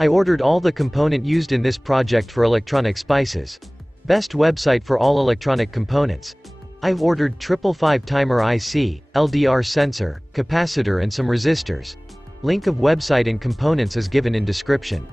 I ordered all the component used in this project for electronic spices. Best website for all electronic components. I've ordered triple five timer IC, LDR sensor, capacitor and some resistors. Link of website and components is given in description.